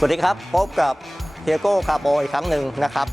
สวัสดีครับ พบกับเทียโก้คาร์โบอีกครั้งหนึ่งนะครับ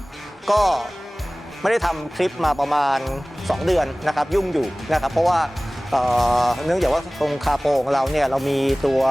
ก็ไม่ได้ทำคลิปมาประมาณ 2 เดือนนะครับ ยุ่งอยู่นะครับ เพราะว่าเนื่องจากว่าตรงคาโปของเราเนี่ยเรามีตัว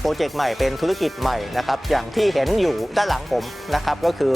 โปรเจกต์ใหม่เป็นธุรกิจใหม่นะครับ อย่างที่เห็นอยู่ด้านหลังผมนะครับก็คือ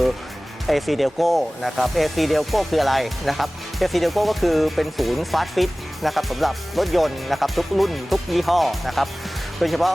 AC d e l c o นะครับ AC d e l c o คืออะไรนะครับ AC d e l c o ก็คือเป็นศูนย์ฟาสต์ฟิตนะครับสำหรับรถยนต์นะครับทุกรุ่นทุกยี่ห้อนะครับ โดยเฉพาะ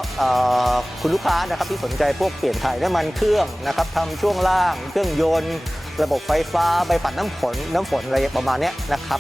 คุณลูกค้านะครับที่สนใจพวกเปลี่ยนถ่ายน้ำมันเครื่องนะครับทำช่วงล่าง เครื่องยนต์ ระบบไฟฟ้าใบปัดน้ำฝนน้ำฝนอะไรประมาณนี้นะครับ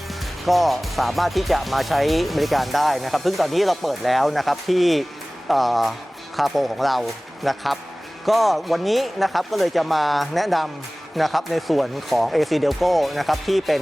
ก็สามารถที่จะมาใช้บริการได้นะครับ ซึ่งตอนนี้เราเปิดแล้วนะครับที่คาโปของเรานะครับก็วันนี้นะครับก็เลยจะมาแนะนำนะครับในส่วนของ AC d e l c o นะครับที่เป็น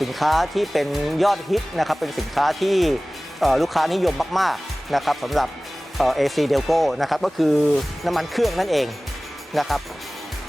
สินค้าที่เป็นยอดฮิตนะครับเป็นสินค้าที่ลูกค้านิยมมากๆ นะครับสำหรับเอ่อ AC d e l c o นะครับก็คือน้ำมันเครื่องนั่นเองนะครับ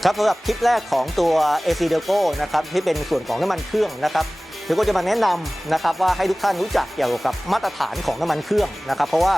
ครับสำหรับคลิปแรกของตัว AC d e l c o นะครับที่เป็นส่วนของน้ำมันเครื่องนะครับเดี๋ยวก็จะมาแนะนำนะครับว่าให้ทุกท่านรู้จักเกี่ยวกับมาตรฐานของน้ำมันเครื่องนะครับ เพราะว่า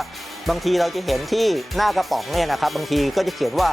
บางทีเราจะเห็นที่หน้ากระป๋องเนี่ยนะครับบางทีก็จะเขียนว่า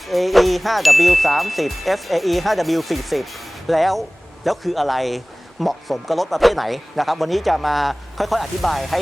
SAE 5W30 SAE 5W40 แล้วแล้วคืออะไรเหมาะสมกับรถประเภทไหนนะครับ วันนี้จะมาค่อยๆอธิบายให้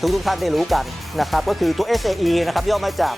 ทุกทุกท่านได้รู้กันนะครับก็คือตัว SAE นะครับย่อมาจาก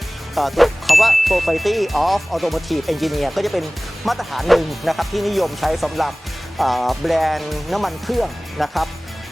ตัวคำว่า Society of Automotive Engineer ก็จะเป็นมาตรฐานหนึ่งนะครับที่นิยมใช้สำหรับแบรนด์น้ำมันเครื่องนะครับ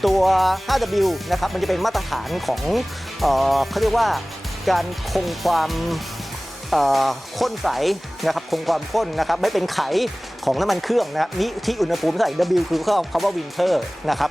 ตัว 5W นะครับมันจะเป็นมาตรฐานของเขาเรียกว่าการคงความข้นใสนะครับคงความข้นนะครับไม่เป็นไขของน้ำมันเครื่องนะครับนี่ที่อุณหภูมิเท่ W คือคำว่าวินเทอร์นะครับ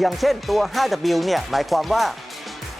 อย่างเช่นตัว 5W เนี่ยหมายความว่า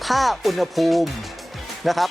ถ้าอุณหภูมินะครับ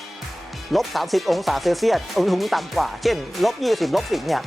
ลบ 30 องศาเซลเซียสอุณหภูมิต่ำกว่า เช่นลบ 20ลบ 10 เนี่ย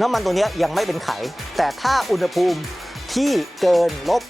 น้ำมันตัวนี้ยังไม่เป็นไข แต่ถ้าอุณหภูมิที่เกินลบ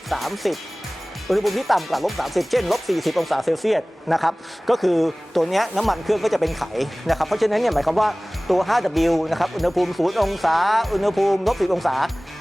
30 อุณหภูมิที่ต่ำกว่าลบ 30 เช่นลบ 40 องศาเซลเซียสนะครับก็คือตัวนี้น้ำมันเครื่องก็จะเป็นไขนะครับเพราะฉะนั้นเนี่ยหมายความว่าตัว 5W นะครับอุณหภูมิ 0 องศา อุณหภูมิลบ 10 องศา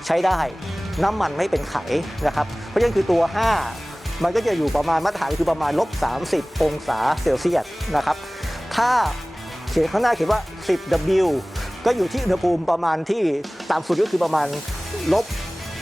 ใช้ได้ น้ำมันไม่เป็นไขนะครับ เพราะฉะนั้นคือตัว 5 มันก็จะอยู่ประมาณมาตรฐานคือประมาณลบ 30 องศาเซลเซียสนะครับ ถ้าเขียนข้างหน้าเขียนว่า 10W ก็อยู่ที่อุณหภูมิประมาณที่ต่ำสุดก็คือประมาณลบ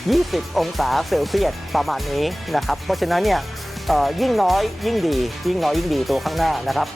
20 องศาเซลเซียสประมาณนี้นะครับ เพราะฉะนั้นเนี่ยยิ่งน้อยยิ่งดี ยิ่งน้อยยิ่งดีตัวข้างหน้านะครับ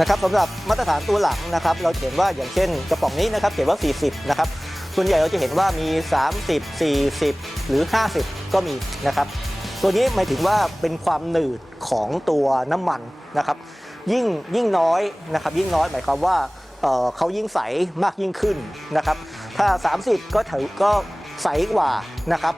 นะครับสำหรับมาตรฐานตัวหลังนะครับ เราเห็นว่าอย่างเช่นกระป๋องนี้นะครับเขียนว่า 40 นะครับ ส่วนใหญ่เราจะเห็นว่ามี 30 40 หรือ 50 ก็มีนะครับ ตัวนี้หมายถึงว่าเป็นความหนืดของตัวน้ำมันนะครับ ยิ่งยิ่งน้อยนะครับ ยิ่งน้อยหมายความว่าเเขายิ่งใสมากยิ่งขึ้นนะครับ ถ้า 30 ก็ถือก็ใสกว่านะครับ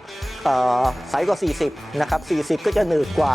ใสกว่า 40 นะครับ 40 ก็จะหนืดกว่า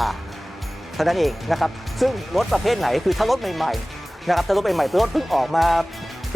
เท่านั้นเองนะครับ ซึ่งรถประเภทไหนคือถ้ารถใหม่ๆนะครับถ้ารถใหม่ๆรถเพิ่งออกมา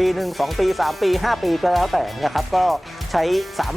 ปีหนึ่งสองปี3ปี5ปีก็แล้วแต่นะครับก็ใช้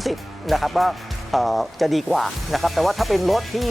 30นะครับว่าเอ่อจะดีกว่านะครับแต่ว่าถ้าเป็นรถที่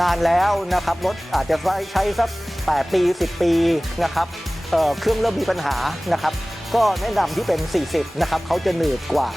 นานแล้วนะครับรถอาจจะใช้สัก8ปี 10 ปีนะครับเเครื่องเริ่มมีปัญหานะครับก็แนะนำที่เป็น 40นะครับเขาจะหนืดกว่า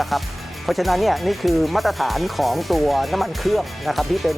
นะครับเพราะฉะนั้นเนี่ยนี่คือมาตรฐานของตัวน้ำมันเครื่องนะครับที่เป็น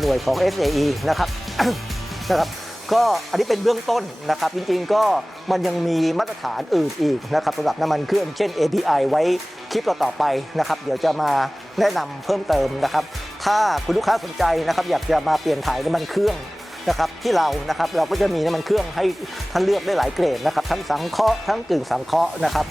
หน่วยของ SAE นะครับนะครับ ก็อันนี้เป็นเบื้องต้นนะครับจริงๆก็มันยังมีมาตรฐานอื่นอีกนะครับสำหรับน้ำมันเครื่องเช่น API ไว้คลิปต่อๆไปนะครับ เดี๋ยวจะมาแนะนำเพิ่มเติมนะครับ ถ้าคุณลูกค้าสนใจนะครับ อยากจะมาเปลี่ยนถ่ายน้ำมันเครื่องนะครับที่เรานะครับเราก็จะมีน้ำมันเครื่องให้ท่านเลือกได้หลายเกรดนะครับ ทั้งสังเคราะห์ทั้งกึ่งสังเคราะห์นะครับ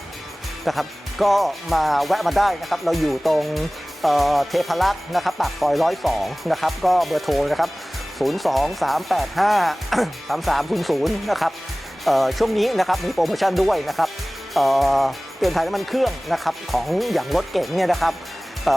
นะครับ ก็มาแวะมาได้นะครับ เราอยู่ตรงเเทพารักษ์นะครับปากซอยร้อยสองนะครับ ก็เบอร์โทรนะครับ 0 2 3 8 5 3 3 0 0นะครับช่วงนี้นะครับมีโปรโมชั่นด้วยนะครับเอ่อเปลี่ยนถ่ายน้ำมันเครื่องนะครับของอย่างรถเก๋งเนี่ยนะครับเ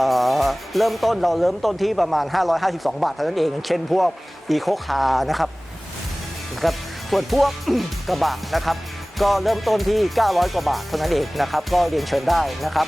เริ่มต้นเราเริ่มต้นที่ประมาณ 552 บาทเท่านั้นเอง เช่นพวกอีโคคาร์นะครับนะครับส่วนพวกกระบะนะครับ ก็เริ่มต้นที่ 900 กว่าบาทเท่านั้นเองนะครับ ก็เรียนเชิญได้นะครับ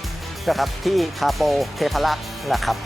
นะครับที่คาโปเทพรักษ์นะครับ